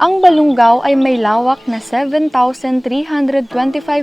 Ang Balungaw ay may lawak na 7,325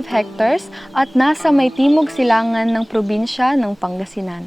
hectares at nasa may timog silangan ng probinsya ng Pangasinan.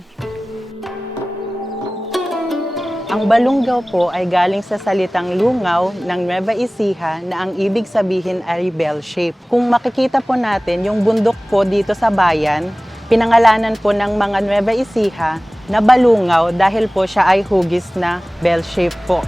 Ang balunggaw po ay galing sa salitang lungaw ng Nueva Ecija na ang ibig sabihin ay bell shape. Kung makikita po natin yung bundok po dito sa bayan, pinangalanan po ng mga Nueva Ecija na balungaw dahil po siya ay hugis na bell shape po.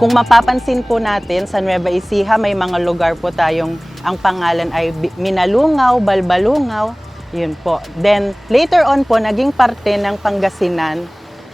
Kung mapapansin po natin sa Nueva Ecija, may mga lugar po tayong ang pangalan ay Minalungaw, Balbalungaw, yun po. Then later on po, naging parte ng Pangasinan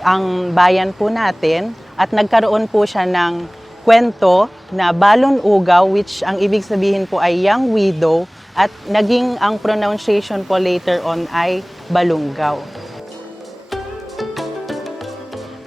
ang bayan po natin at nagkaroon po siya ng kwento na Balon Ugaw which ang ibig sabihin po ay young widow at naging ang pronunciation po later on ay Balungaw.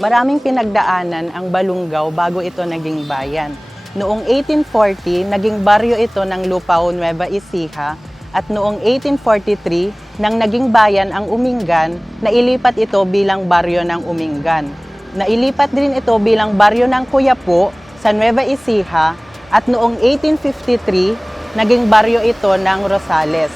Maraming pinagdaanan ang Balungaw bago ito naging bayan. Noong 1840, naging baryo ito ng Lupao, Nueva Ecija at noong 1843, nang naging bayan ang Umingan, nailipat ito bilang baryo ng Umingan. Nailipat din ito bilang baryo ng Kuyapo sa Nueva Ecija at noong 1853, naging baryo ito ng Rosales.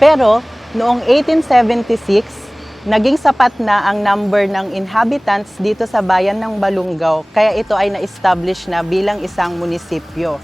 Pero noong 1876, naging sapat na ang number ng inhabitants dito sa bayan ng Balungaw kaya ito ay na-establish na bilang isang munisipyo.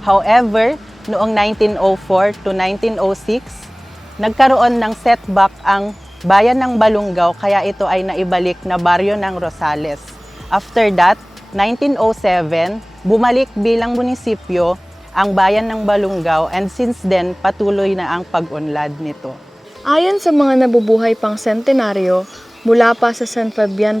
However, noong 1904 to 1906, nagkaroon ng setback ang bayan ng Balungaw kaya ito ay naibalik na baryo ng Rosales. After that, 1907, bumalik bilang munisipyo ang bayan ng Balungaw and since then patuloy na ang pag-unlad nito. Ayon sa mga nabubuhay pang sentenaryo, mula pa sa San Fabian,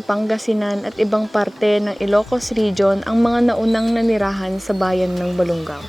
Pangasinan at ibang parte ng Ilocos Region ang mga naunang nanirahan sa bayan ng Balungaw.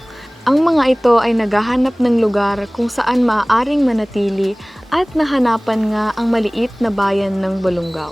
Ang mga ito ay naghahanap ng lugar kung saan maaaring manatili at nahanapan nga ang maliit na bayan ng Balungaw.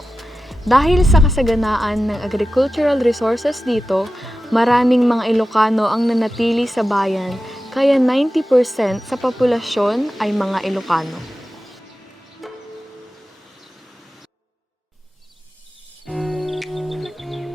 Dahil sa kasaganaan ng agricultural resources dito, maraming mga Ilocano ang nanatili sa bayan kaya 90% sa populasyon ay mga Ilocano.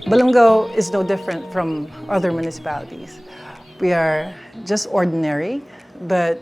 Balungaw is no different from other municipalities. We are just ordinary, but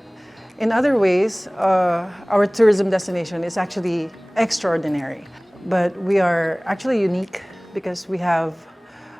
in other ways, uh, our tourism destination is actually extraordinary. But we are actually unique because we have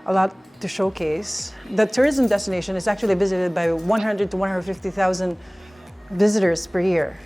a lot to showcase. The tourism destination is actually visited by 100 to 150,000 visitors per year.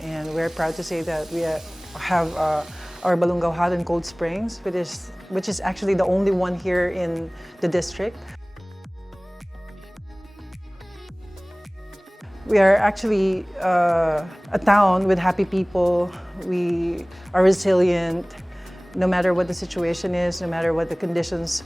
And we're proud to say that we uh, have uh, our Balungaw Hot and Cold Springs, which is, which is actually the only one here in the district. We are actually uh, a town with happy people. We are resilient no matter what the situation is, no matter what the conditions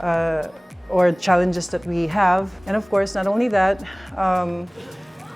uh, or challenges that we have. And of course, not only that, um,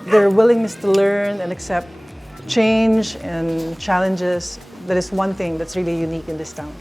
their willingness to learn and accept change and challenges, that is one thing that's really unique in this town.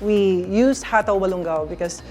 We used Hataw Walungao because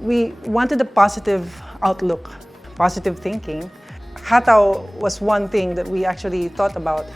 we wanted a positive outlook, positive thinking. Hataw was one thing that we actually thought about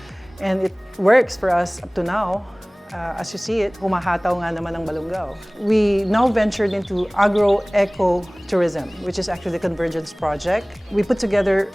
and it works for us up to now. Uh, as you see it, humahataw nga naman ang balungaw. We now ventured into agro-eco tourism, which is actually the Convergence Project. We put together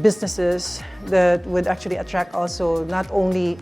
businesses that would actually attract also not only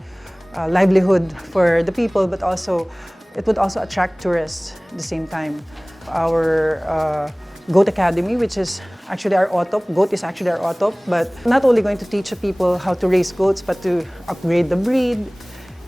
uh, livelihood for the people, but also it would also attract tourists at the same time. Our uh, Goat Academy, which is actually our OTOP. Goat is actually our OTOP, but not only going to teach the people how to raise goats, but to upgrade the breed.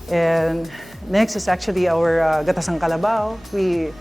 And next is actually our uh, Gatasang Kalabaw. We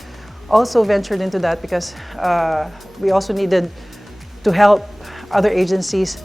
also ventured into that because uh, we also needed to help other agencies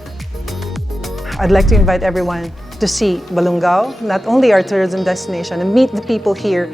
I'd like to invite everyone to see Balungao, not only our tourism destination, and meet the people here,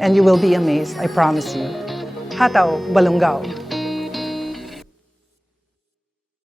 and you will be amazed, I promise you. Hataw, Balungao.